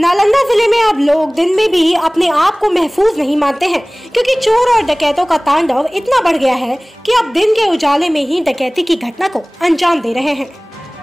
नालंदा ज़िले में अब लोग दिन में भी अपने आप को महफूज नहीं मानते हैं, क्योंकि चोर और डकैतों का तांडव इतना बढ़ गया है कि अब दिन के उजाले में ही डकैती की घटना को अंजाम दे रहे हैं।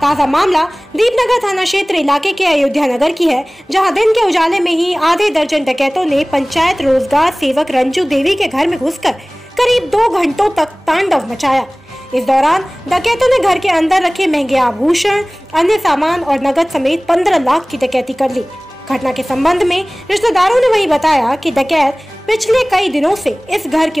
ताज़ा मामला दीपनगर थाना क्षेत्र इलाके के अयोध्या नगर की है, जहाँ दिन के उजाले में ही आधे दर्जन डकैतों ने पंचायत रोज़गार सेवक रंजू देवी के घर में घुसकर करीब दो घंटों तक तांडव मचाया। इस दौरान डकैतों ने घर के अंदर रखे महँगे आभूषण, अन्य सामान और नगद समेत पंद्रह लाख की डकैती कर ली। घटना के संबंध में रिश्तेदारों ने वही बताया कि डकैत पिछले कई दिनों से इस घर के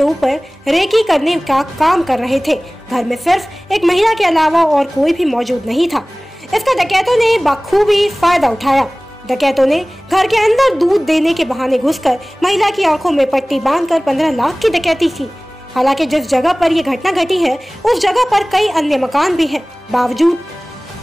ऊपर रेकी करने का काम कर रहे थे। घर में सिर्फ़ एक महिला के अलावा और कोई भी मौजूद नहीं था। इसका डकैतों ने बखूबी फ़ायदा उठाया। डकैतों ने घर के अंदर दूध देने के बहाने घुसकर महिला की आँखों में पट्टी बांधकर पंद्रह लाख की डकैती की। हालाँकि जिस जगह पर यह घटना घटी है, उस जगह पर कई अन्य मकान भी हैं। बावजूद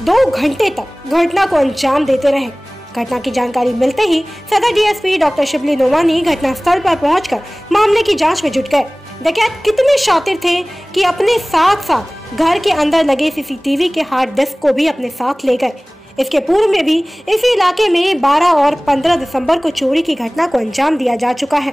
दो घंटे तक घटना को अंजाम देते रहे। घटना की जानकारी मिलते ही सदर डीएसपी डॉक्टर शिबली नोवानी घटना स्थल पर पहुंचकर मामले की जाँच में जुट गए। डकैत कितने शातिर थे कि अपने साथ साथ घर के अंदर लगे सीसीटीवी के हार्ड डिस्क को भी अपने साथ ले गए। इसके पूर्व में भी इसी इलाके में 12 और 15 दिसंबर को चोरी की घटना को अंजाम दिया जा चुका है।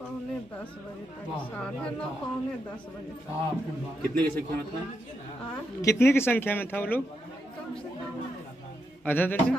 पौने दस बजे साढ़े नौ पौने दस बजे कितने की संख्या में था? कितने की संख्या में था वो लोग? आधा दर्जन?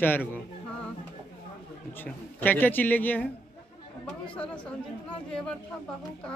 चार गो। हाँ। अच्छा। क्या क्या चीज़ ले गया है? बहुत सारा सब जितना जेवर था बहू का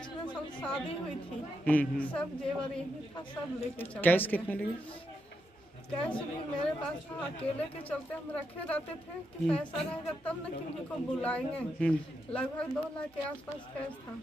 इसमें सब शादी हुई थी। हम्म हम्म। सब जेवर यही था सब लेके चला कैश कितना कितने लगे? कैश भी मेरे पास था अकेले के चलते हम रखे रहते थे कि पैसा रहेगा तब न किन्हीं को बुलाएँगे। हम्म। लगभग दो लाख के आसपास कैश था।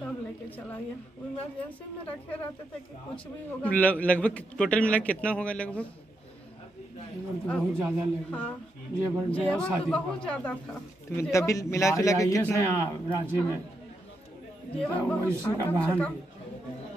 सब लेके चला गया। इमरजेंसी में रखे रहते थे कि कुछ भी होगा। लगभग टोटल मिला कितना होगा लगभग? बहुत ज़्यादा लगे हाँ। ये जेवर बहुत तो बहुत ज़्यादा था। तो तभी मिला जुला के कितना? यहाँ रांची में।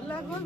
लगभग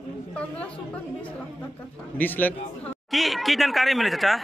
पंद्रह सौ तक बीस लाख तक का था। बीस लाख? की की जानकारी मिली चाचा?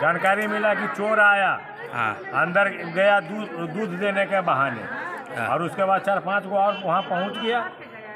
जानकारी मिला कि चोर आया। हाँ। अंदर गया दूध दूध देने के बहाने। और उसके बाद चार पाँच गो और वहाँ पहुँच गया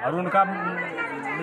और उनका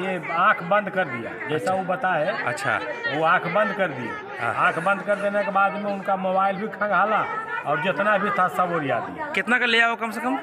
ये आँख बंद कर दिया। जैसा वो बताए अच्छा। वो आँख बंद कर दिए। आँख बंद कर देने के बाद में उनका मोबाइल भी खंगाला और जितना भी था सब ओरिया दिया। कितना का लिया वो कम से कम?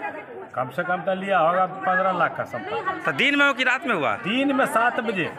कम से कम तो लिया होगा पंद्रह लाख का संपत्ति तो दिन में हो कि रात में हुआ? दिन में सात बजे।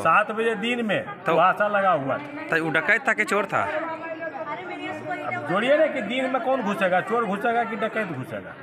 सात बजे दिन में तो- आशा लगा हुआ था। तो वो डकैत था कि चोर था? अब जोड़िए ना कि दिन में कौन घुसेगा? चोर घुसेगा कि डकैत घुसेगा?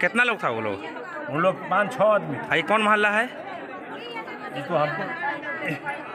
कितना लोग था वो लोग? उन लोग पाँच छः आदमी थे। भाई कौन मोहल्ला है? ये तो हमको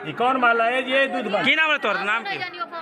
ये कौन माला है? ये दूध की नाम है तोर? नाम की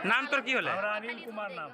नाम तोर की होले? अनिल कुमार नाम।